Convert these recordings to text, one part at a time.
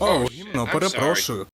О, гімно, перепрошую.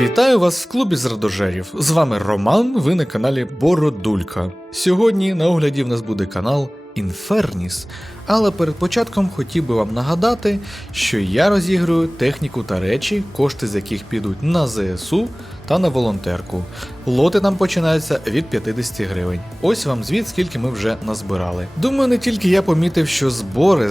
Вітаю вас в клубі з радожерів. З вами Роман, ви на каналі Бородулька. Сьогодні на огляді в нас буде канал Інферніс. Але перед початком хотів би вам нагадати, що я розіграю техніку та речі, кошти з яких підуть на ЗСУ та на волонтерку. Лоти там починаються від 50 гривень. Ось вам звіт, скільки ми вже назбирали. Думаю, не тільки я помітив, що збори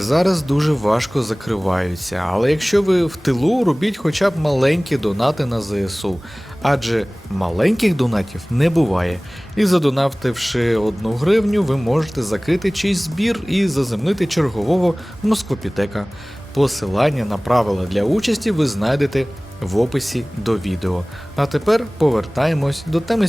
зараз дуже важко закриваються, але якщо ви в тилу, робіть хоча б маленькі донати на ЗСУ. Адже маленьких донатів не буває. І задонативши одну гривню, ви можете закрити чийсь збір і заземлити чергового москвопітека. Посилання на правила для участі ви знайдете в описі до відео. А тепер повертаємось до теми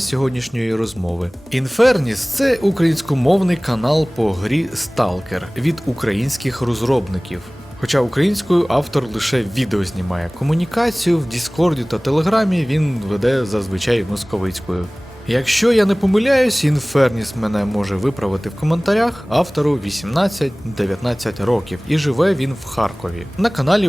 сьогоднішньої розмови. Інферніс це українськомовний канал по грі Сталкер від українських розробників. Хоча українською автор лише відео знімає. Комунікацію в Діскорді та Телеграмі він веде зазвичай московицькою. Якщо я не помиляюсь, Інферніс мене може виправити в коментарях. Автору 18-19 років і живе він в Харкові. На каналі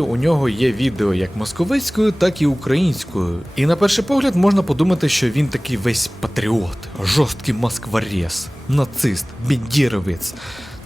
у нього є відео як московицькою, так і українською. І на перший погляд можна подумати, що він такий весь патріот, жорсткий москварєс, нацист, бендєровець.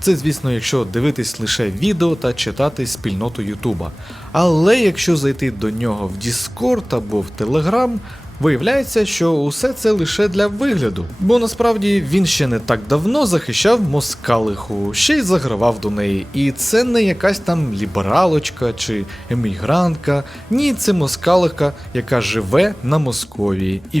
Це, звісно, якщо дивитись лише відео та читати спільноту Ютуба. Але якщо зайти до нього в Discord або в Telegram, виявляється, що усе це лише для вигляду. Бо насправді він ще не так давно захищав москалиху, ще й загравав до неї. І це не якась там лібералочка чи емігрантка. Ні, це москалиха, яка живе на Московії, і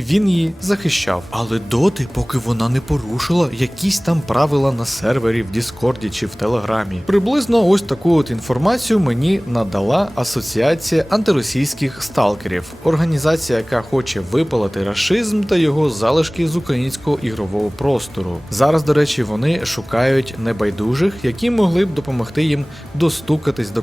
він її захищав. Але доти, поки вона не порушила якісь там правила на сервері в Діскорді чи в Телеграмі. Приблизно ось таку от інформацію мені надала Асоціація антиросійських сталкерів, організація, яка хоче випалити рашизм та його залишки з українського ігрового простору. Зараз, до речі, вони шукають небайдужих, які могли б допомогти їм достукатись до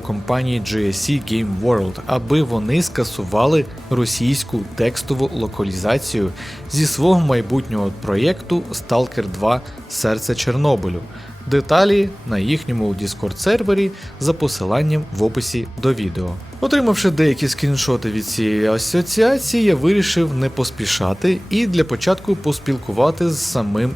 компанії GSC Game World, аби вони скасували російську текстову локалізацію зі свого майбутнього проєкту Stalker 2 Серце Чорнобилю. Деталі на їхньому Discord сервері за посиланням в описі до відео. Отримавши деякі скріншоти від цієї асоціації, я вирішив не поспішати і для початку поспілкувати з самим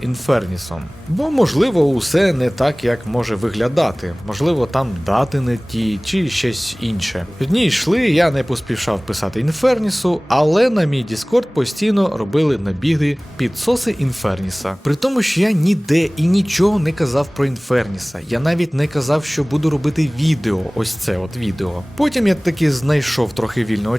Інфернісом. Бо, можливо, усе не так, як може виглядати, можливо, там дати не ті чи щось інше. Дні йшли, я не поспішав писати Інфернісу, але на мій Discord постійно робили набіги підсоси Інферніса. При тому, що я ніде і нічого не казав про Інферніса. Я навіть не казав, що буду робити відео, ось це от відео. Потім я таки знайшов трохи вільного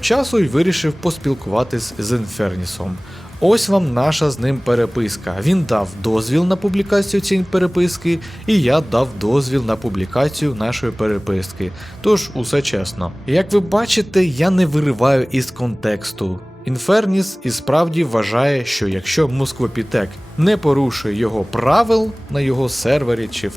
часу і вирішив поспілкуватись з Інфернісом. Ось вам наша з ним переписка. Він дав дозвіл на публікацію цієї переписки, і я дав дозвіл на публікацію нашої переписки. Тож усе чесно. Як ви бачите, я не вириваю із контексту. Інферніс і справді вважає, що якщо Москвопітек не порушує його правил на його сервері чи в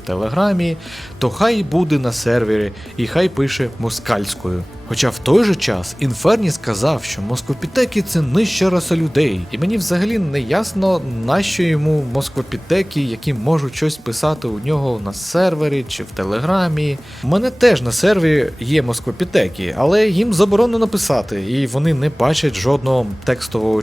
Телеграмі, то хай буде на сервері і хай пише москальською. Хоча в той же час Інферніс сказав, що москвопітеки це нижча раса людей, і мені взагалі не ясно, нащо йому москвопітеки, які можуть щось писати у нього на сервері чи в Телеграмі. У мене теж на сервері є москвопітеки, але їм заборонено писати, і вони не бачать жодного текстового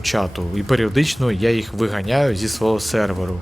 чату. І періодично я їх виганяю зі свого серверу.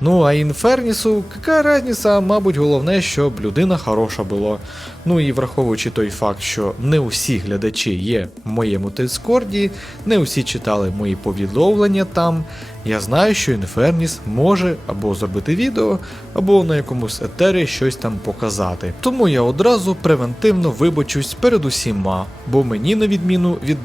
Ну а інфернісу, яка разниця, мабуть, головне, щоб людина хороша була. Ну і враховуючи той факт, що не усі глядачі є в моєму дискорді, не усі читали мої повідомлення там. Я знаю, що Інферніс може або зробити відео, або на якомусь етері щось там показати. Тому я одразу превентивно вибачусь перед усіма, бо мені, на відміну від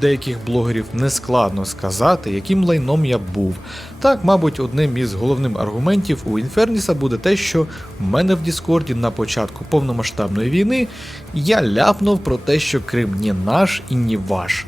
деяких блогерів, не складно сказати, яким лайном я був. Так, мабуть, одним із головних аргументів у Інферніса буде те, що в мене в Діскорді на початку повномасштабної війни я ляпнув про те, що Крим не наш і не ваш.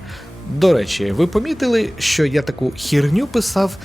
До речі, ви помітили, що я таку хірню писав,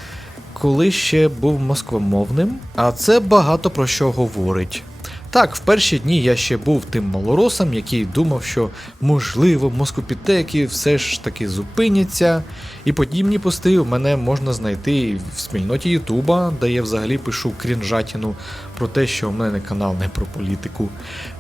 коли ще був москвомовним, а це багато про що говорить. Так, в перші дні я ще був тим малоросом, який думав, що можливо москопітеки все ж таки зупиняться. І подібні пости у мене можна знайти в спільноті Ютуба, де я взагалі пишу крінжатіну про те, що у мене канал не про політику.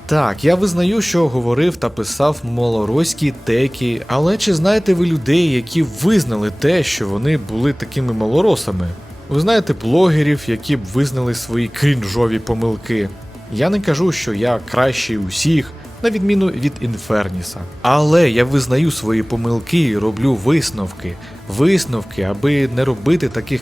Так, я визнаю, що говорив та писав малороські теки, але чи знаєте ви людей, які визнали те, що вони були такими малоросами? Ви знаєте блогерів, які б визнали свої крінжові помилки. Я не кажу, що я кращий усіх, на відміну від Інферніса. Але я визнаю свої помилки і роблю висновки. Висновки, аби не робити таких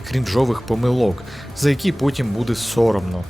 крінжових помилок, за які потім буде соромно.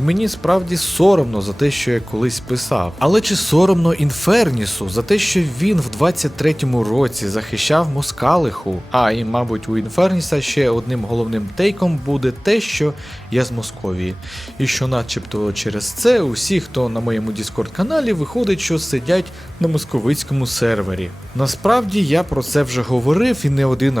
І мені справді соромно за те, що я колись писав. Але чи соромно Інфернісу за те, що він в 23-му році захищав москалиху? А і, мабуть, у Інферніса ще одним головним тейком буде те, що я з Московії. І що, начебто, через це усі, хто на моєму Discord каналі, виходить, що сидять на московицькому сервері. Насправді я про це вже говорив і не один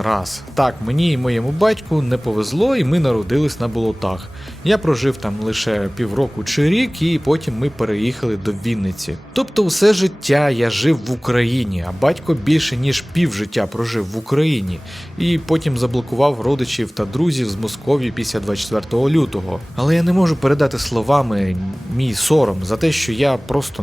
раз. Так, мені і моєму батьку не повезло, і ми народились на болотах. Я прожив там лише півроку чи рік, і потім ми переїхали до Вінниці. Тобто, все життя я жив в Україні, а батько більше ніж півжиття прожив в Україні, і потім заблокував родичів та друзів з Московії після 24 лютого. Але я не можу передати словами мій сором за те, що я просто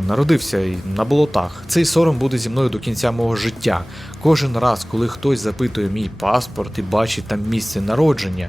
народився на болотах. Цей сором буде зі мною до кінця мого життя. Кожен раз, коли хтось запитує мій паспорт і бачить там місце народження.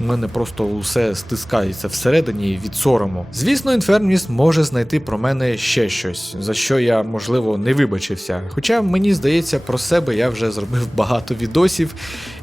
У мене просто усе стискається всередині від сорому. Звісно, інферніс може знайти про мене ще щось, за що я, можливо, не вибачився. Хоча мені здається, про себе я вже зробив багато відосів,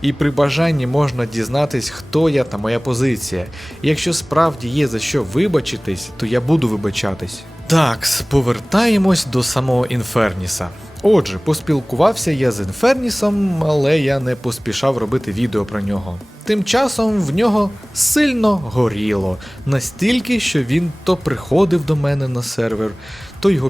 і при бажанні можна дізнатись, хто я та моя позиція. І якщо справді є за що вибачитись, то я буду вибачатись. Так, повертаємось до самого інферніса. Отже, поспілкувався я з Інфернісом, але я не поспішав робити відео про нього. Тим часом в нього сильно горіло, настільки, що він то приходив до мене на сервер, то його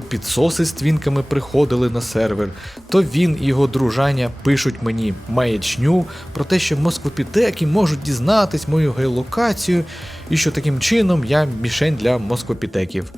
підсоси з твінками приходили на сервер, то він і його дружання пишуть мені маячню про те, що москвопітеки можуть дізнатись мою геолокацію, і що таким чином я мішень для москвопітеків.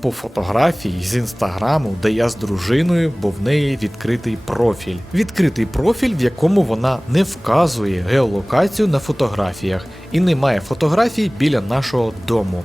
По фотографії з інстаграму, де я з дружиною, бо в неї відкритий профіль. Відкритий профіль, в якому вона не вказує геолокацію на фотографіях і немає фотографій біля нашого дому.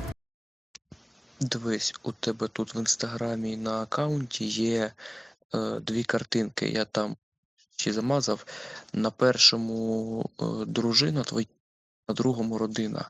Дивись, у тебе тут в інстаграмі на аккаунті є е, дві картинки. Я там ще замазав. На першому е, дружина твоя, на другому родина.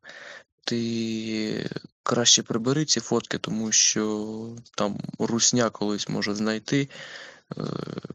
Ти краще прибери ці фотки, тому що там русня колись може знайти. Е,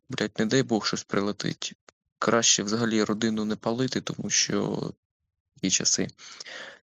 блять, не дай Бог щось прилетить. Краще взагалі родину не палити, тому що ті часи.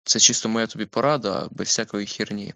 Це чисто моя тобі порада, без всякої херні.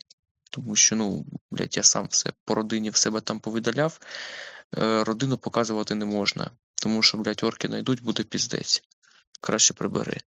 Тому що, ну, блядь, я сам все по родині в себе там повидаляв. Е, родину показувати не можна. Тому що, блядь, орки знайдуть, буде піздець. Краще прибери.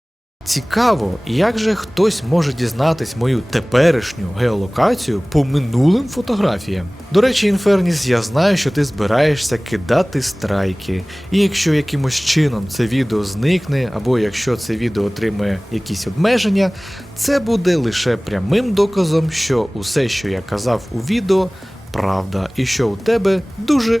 Цікаво, як же хтось може дізнатись мою теперішню геолокацію по минулим фотографіям. До речі, Інферніс, я знаю, що ти збираєшся кидати страйки. І якщо якимось чином це відео зникне, або якщо це відео отримає якісь обмеження, це буде лише прямим доказом, що усе, що я казав у відео, правда, і що у тебе дуже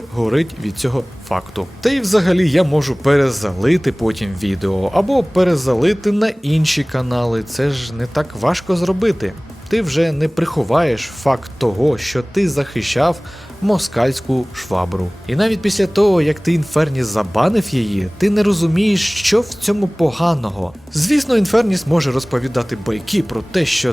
горить від цього факту. Та й взагалі я можу перезалити потім відео або перезалити на інші канали. Це ж не так важко зробити. Ти вже не приховаєш факт того, що ти захищав москальську швабру. І навіть після того, як ти Інферніс забанив її, ти не розумієш, що в цьому поганого. Звісно, Інферніс може розповідати байки про те, що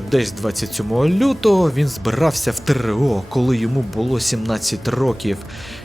десь 27 лютого він збирався в ТРО, коли йому було 17 років.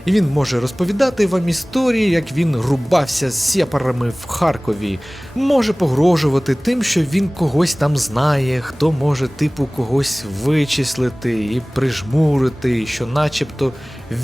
І він може розповідати вам історії, як він рубався з сепарами в Харкові, може погрожувати тим, що він когось там знає, хто може типу когось вичислити і прижмурити, що начебто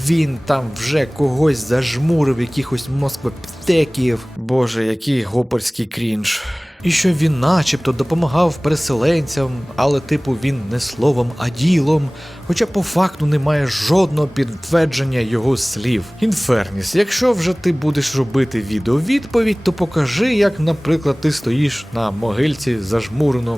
він там вже когось зажмурив, якихось москвопітеків. Боже, який гопольський крінж. І що він начебто допомагав переселенцям, але типу він не словом, а ділом. Хоча по факту немає жодного підтвердження його слів. Інферніс, якщо вже ти будеш робити відеовідповідь, то покажи, як, наприклад, ти стоїш на могильці зажмуреного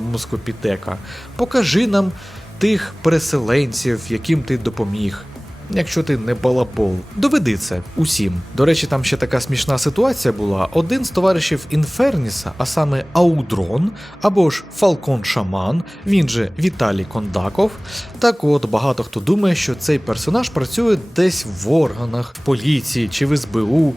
москопітека. Покажи нам тих переселенців, яким ти допоміг. Якщо ти не балабол, доведи це усім. До речі, там ще така смішна ситуація була. Один з товаришів Інферніса, а саме Аудрон, або ж Фалкон Шаман, він же Віталій Кондаков. Так от багато хто думає, що цей персонаж працює десь в органах поліції чи в СБУ.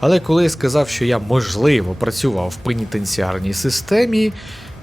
Але коли я сказав, що я можливо працював в пенітенціарній системі,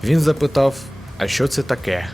він запитав: а що це таке?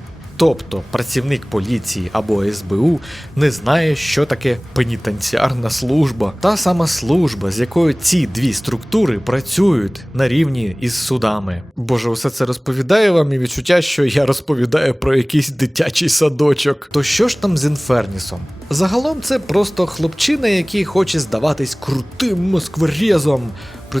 Тобто працівник поліції або СБУ не знає, що таке пенітенціарна служба. Та сама служба, з якою ці дві структури працюють на рівні із судами. Боже, усе це розповідає вам і відчуття, що я розповідаю про якийсь дитячий садочок. То що ж там з Інфернісом? Загалом це просто хлопчина, який хоче здаватись крутим москворезом. При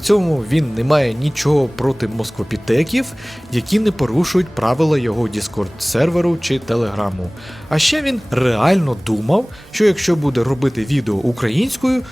цьому він не має нічого проти москвопітеків, які не порушують правила його Discord серверу чи телеграму. А ще він реально думав, що якщо буде робити відео українською,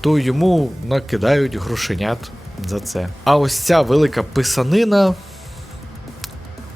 то йому накидають грошенят за це. А ось ця велика писанина.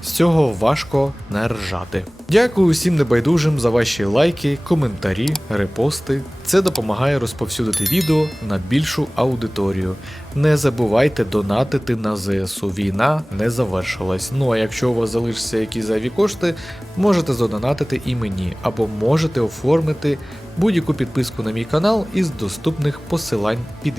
З цього важко не. Дякую усім небайдужим за ваші лайки, коментарі, репости. Це допомагає розповсюдити відео на більшу аудиторію. Не забувайте донатити на ЗСУ. Війна не завершилась. Ну а якщо у вас залишаться якісь зайві кошти, можете задонатити і мені, або можете оформити будь-яку підписку на мій канал із доступних посилань під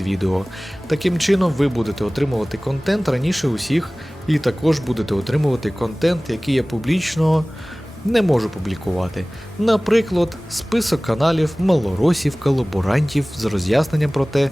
відео. Таким чином ви будете отримувати контент раніше усіх, і також будете отримувати контент, який я публічно не можу публікувати. Наприклад, список каналів малоросів, колаборантів з роз'ясненням про те,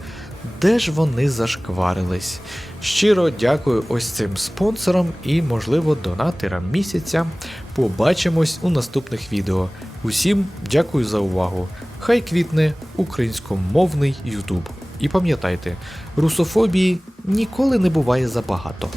де ж вони зашкварились. Щиро дякую ось цим спонсорам і, можливо, донатерам місяця. Побачимось у наступних відео. Усім дякую за увагу. Хай квітне українськомовний YouTube. І пам'ятайте, русофобії ніколи не буває забагато.